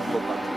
だった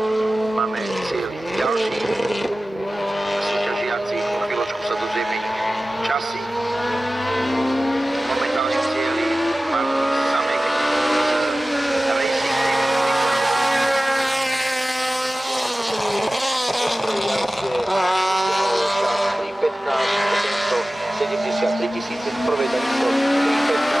tisíce provedených.